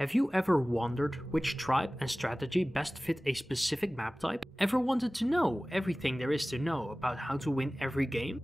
Have you ever wondered which tribe and strategy best fit a specific map type? Ever wanted to know everything there is to know about how to win every game?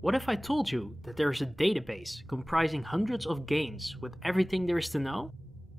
What if I told you that there is a database comprising hundreds of games with everything there is to know?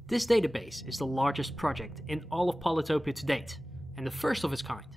This database is the largest project in all of Polytopia to date, and the first of its kind.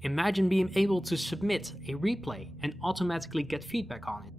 Imagine being able to submit a replay and automatically get feedback on it.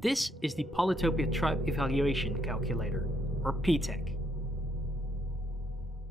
This is the Polytopia Tribe Evaluation Calculator, or PTEC.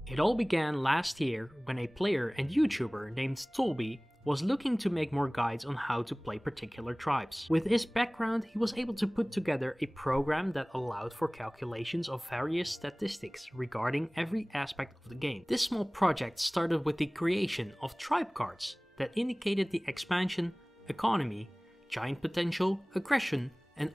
It all began last year when a player and YouTuber named Tolbby was looking to make more guides on how to play particular tribes. With his background, he was able to put together a program that allowed for calculations of various statistics regarding every aspect of the game. This small project started with the creation of tribe cards that indicated the expansion, economy, giant potential, aggression, and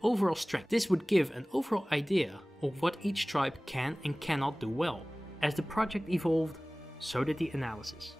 overall strength. This would give an overall idea of what each tribe can and cannot do well. As the project evolved, so did the analysis.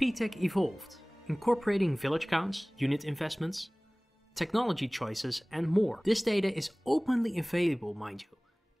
PTEC evolved, incorporating village counts, unit investments, technology choices, and more. This data is openly available, mind you,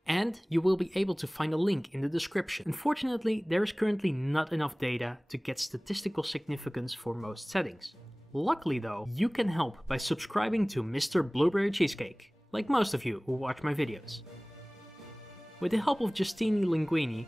and you will be able to find a link in the description. Unfortunately, there is currently not enough data to get statistical significance for most settings. Luckily though, you can help by subscribing to Mr. Blueberry Cheesecake, like most of you who watch my videos. With the help of Justeeni Lingueeni,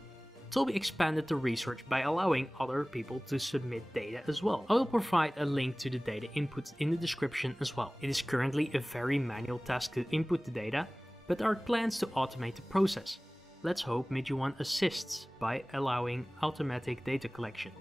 Tolbby expanded the research by allowing other people to submit data as well. I will provide a link to the data input in the description as well. It is currently a very manual task to input the data, but there are plans to automate the process. Let's hope Midjiwan assists by allowing automatic data collection.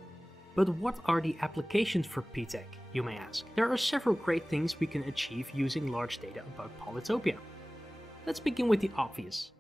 But what are the applications for PTEC, you may ask? There are several great things we can achieve using large data about Polytopia. Let's begin with the obvious.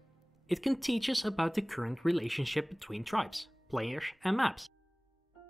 It can teach us about the current relationship between tribes, players and maps.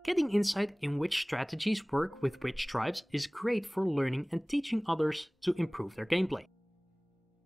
Getting insight in which strategies work with which tribes is great for learning and teaching others to improve their gameplay.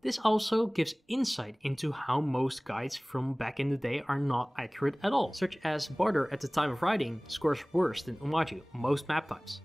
This also gives insight into how most guides from back in the day are not accurate at all, such as Bardur at the time of writing scores worse than Oumaji most map types.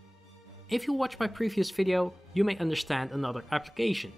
If you watch my previous video, you may understand another application,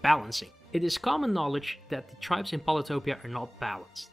balancing. It is common knowledge that the tribes in Polytopia are not balanced.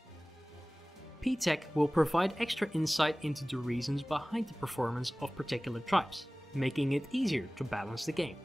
PTEC will provide extra insight into the reasons behind the performance of particular tribes, making it easier to balance the game.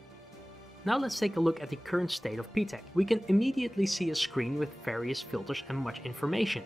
Now let's take a look at the current state of PTEC. We can immediately see a screen with various filters and much information.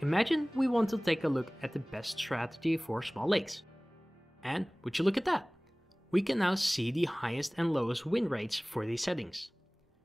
Imagine we want to take a look at the best strategy for small lakes. And would you look at that? We can now see the highest and lowest win rates for these settings.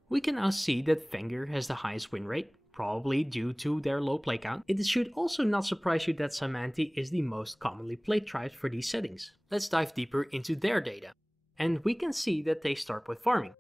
We can now see that Vengir has the highest win rate, probably due to their low play count. It should also not surprise you that Cymanti is the most commonly played tribe for these settings. Let's dive deeper into their data and we can see that they start with farming.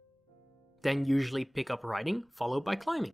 Then usually pick up riding, followed by climbing.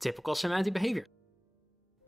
Typical semantic behavior.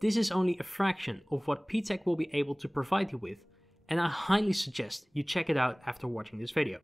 This is only a fraction of what PTEC will be able to provide you with, and I highly suggest you check it out after watching this video.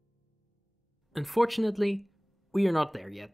Unfortunately, we are not there yet.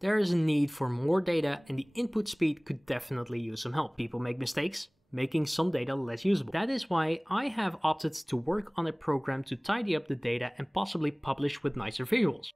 There is a need for more data and the input speed could definitely use some help. People make mistakes, making some data less usable. That is why I have opted to work on a program to tidy up the data and possibly publish with nicer visuals.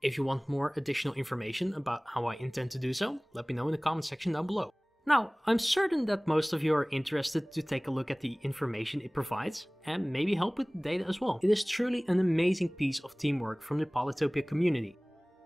If you want more additional information about how I intend to do so, let me know in the comment section down below. Now, I'm certain that most of you are interested to take a look at the information it provides and maybe help with the data as well. It is truly an amazing piece of teamwork from the Polytopia community.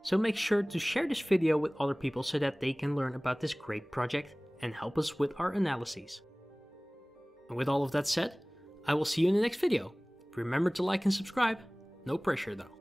So make sure to share this video with other people so that they can learn about this great project and help us with our analyses. And with all of that said, I will see you in the next video. Remember to like and subscribe. No pressure though.